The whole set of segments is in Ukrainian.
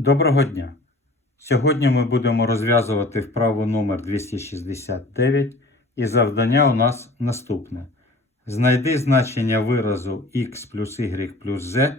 Доброго дня! Сьогодні ми будемо розв'язувати вправу номер 269 і завдання у нас наступне. Знайди значення виразу x плюс y плюс z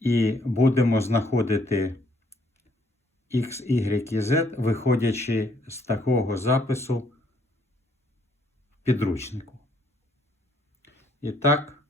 і будемо знаходити x, y і z, виходячи з такого запису підручнику. І так,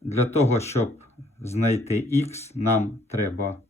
для того, щоб знайти x, нам треба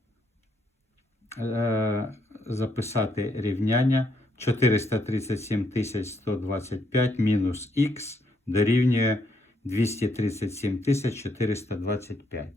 записати рівняння 437 125 мінус х дорівнює 237 425.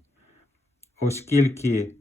Оскільки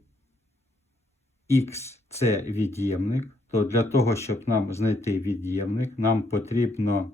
х це від'ємник, то для того, щоб нам знайти від'ємник, нам потрібно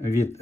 від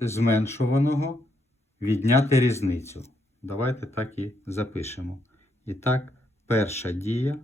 зменшуваного відняти різницю. Давайте так і запишемо. І так, перша дія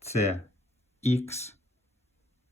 це х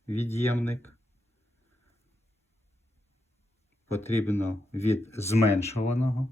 від'ємник. Потрібно від зменшуваного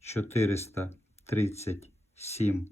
437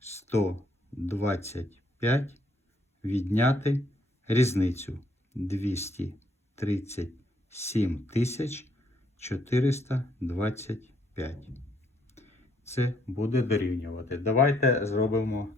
125 відняти різницю 237 тисяч 425. Це буде дорівнювати. Давайте зробимо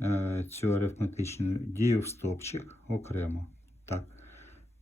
е, цю арифметичну дію в стопчик окремо. Так,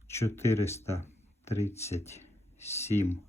437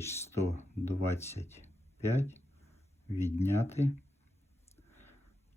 125 відняти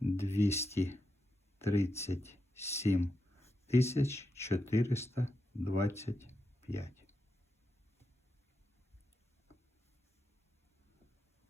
237 425.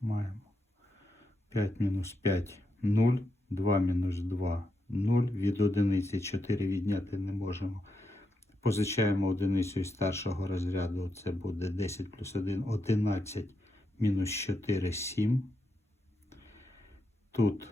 Маємо 5 мінус 5 0, 2 мінус 2 0. Від одиниці 4 відняти не можемо. Позичаємо одиницю із старшого розряду. Це буде 10 плюс 1, 11 мінус 4 7. Тут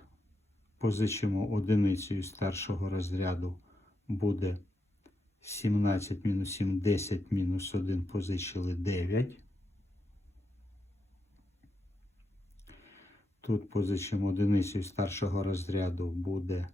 позичимо одиницю із старшого розряду. Буде 17 мінус 7, 10 мінус 1 позичили 9. Тут позичимо одиницю старшого розряду буде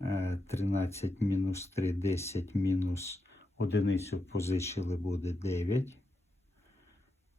е, 13 мінус 3, 10 мінус одиницю позичили буде 9.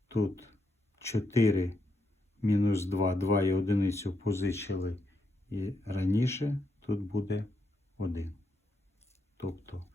Тут 4 мінус 2, 2 і одиницю позичили і раніше тут буде 1. Тобто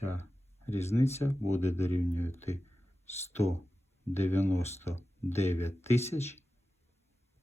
ця різниця буде дорівнювати 199 тисяч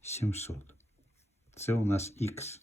700. Це у нас Х.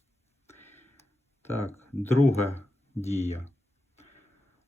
Так, друга дія.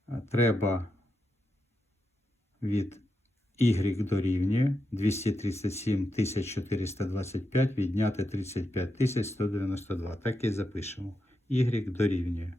Е, треба від Y дорівнює 237 425 відняти 35 192. Так і запишемо. Y дорівнює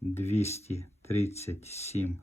237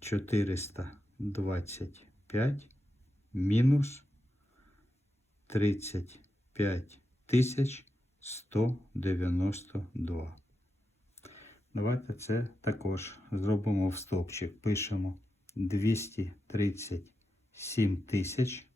425 35 мінус 35 тисяч 192. Давайте це також зробимо в стопчик. Пишемо 237 тисяч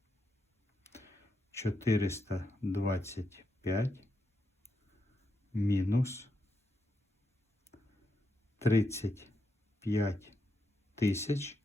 425 мінус 35 тисяч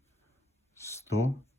192.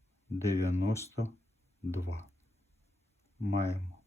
Маємо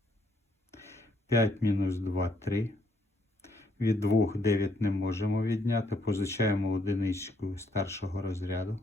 5 мінус 2 3. Від 2 9 не можемо відняти. Позичаємо одиничку старшого розряду.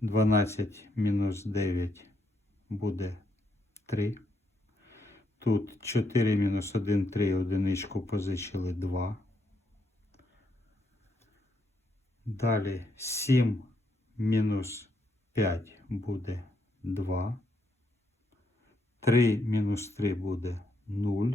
12 мінус 9 буде 3. Тут 4 мінус 1, 3, одиничку позичили 2. Далі 7 мінус 5 буде 2. 3 мінус 3 буде 0.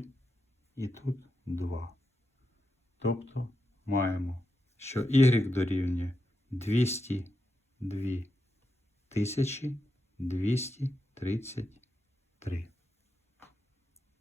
І тут 2. Тобто маємо, що y дорівнює 202 тисячі 233.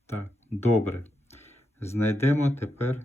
Так, добре. Знайдемо тепер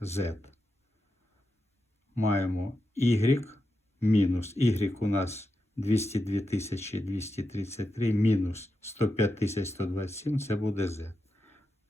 Z. маємо y мінус. Y у нас 202 233 мінус 105 127, це буде z.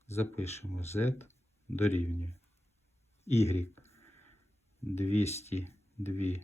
Запишемо z дорівнює y 202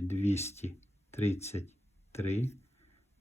233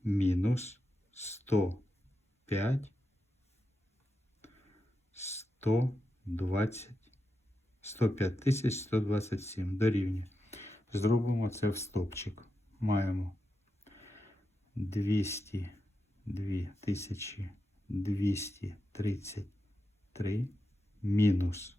мінус 105 120 105 тисяч 127 дорівнює. Зробимо це в стопчик. Маємо 202 тисячі 233 мінус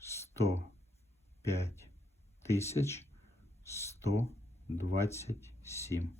105 тисяч 127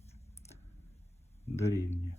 дорівнює.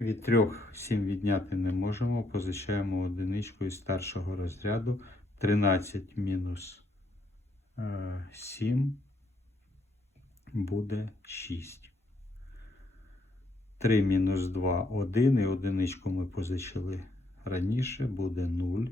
Від 3 7 відняти не можемо. Позичаємо одиничку із старшого розряду. 13 мінус 7 буде 6. 3 мінус 2 1. І одиничку ми позичили раніше, буде 0.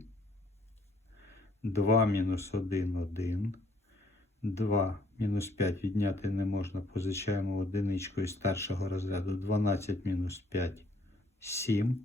2 мінус 1 1. 2 мінус 5 відняти не можна. Позичаємо одиничку із старшого розряду. 12 мінус 5 7.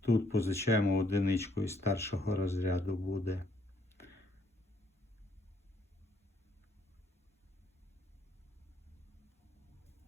Тут позичаємо одиничку із старшого розряду буде.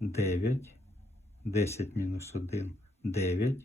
Дев'ять. 10 мінус 1 9.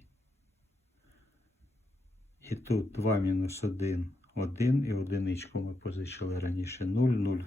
І тут 2 мінус 1 1 і одиничку ми позичили раніше 0. 0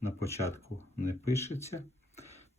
на початку не пишеться.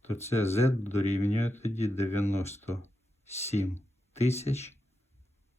То це z дорівнює тоді 97 тисяч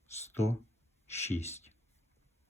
106.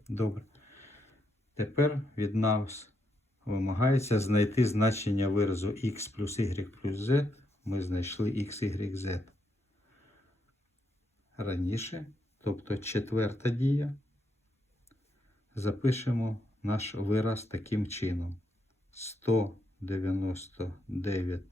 Добре. Тепер від нас вимагається знайти значення виразу x плюс y плюс z ми знайшли X, Y, Z. Раніше, тобто четверта дія, запишемо наш вираз таким чином. 199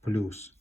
плюс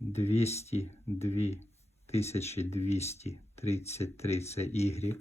202 233 це Y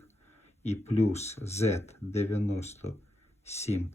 і плюс Z 97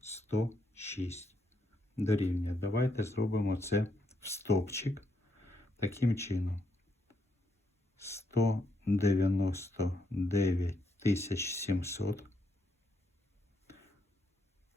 100 6 дорівнює. Давайте зробимо це в стопчик таким чином. 199 700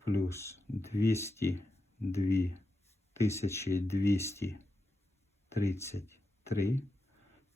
плюс 202 233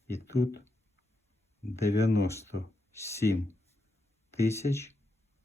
і тут 97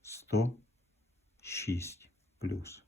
106 плюс.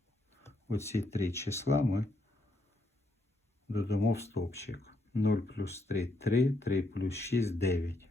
Оці три числа ми додамо в стовпчик. 0 плюс 3 3, 3 плюс 6 9.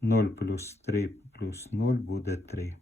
0 плюс 3 плюс 0 буде 3.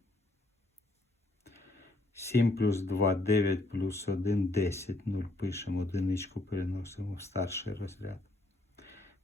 7 плюс 2 9 плюс 1 10. 0 пишемо, одиничку переносимо в старший розряд.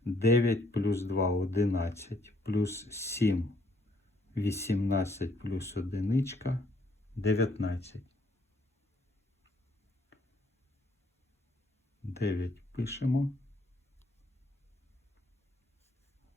9 плюс 2 11 плюс 7 18 плюс одиничка 19. 9 пишемо.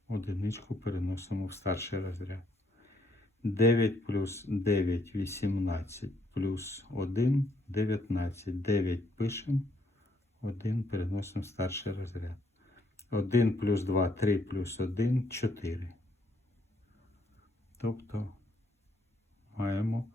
Одиничку переносимо в старший розряд. 9 плюс 9 18 плюс 1 19. 9 пишемо. 1 переносимо в старший розряд. 1 плюс 2 3 плюс 1 4. Тобто маємо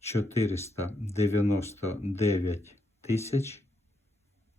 499 тисяч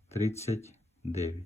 39.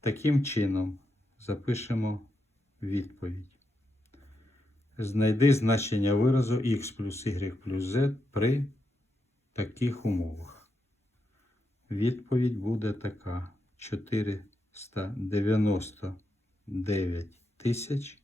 Таким чином запишемо відповідь. Знайди значення виразу x плюс y плюс z при таких умовах. Відповідь буде така: 499 тисяч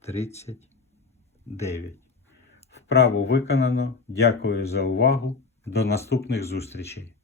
39. Вправо виконано. Дякую за увагу. До наступних зустрічей.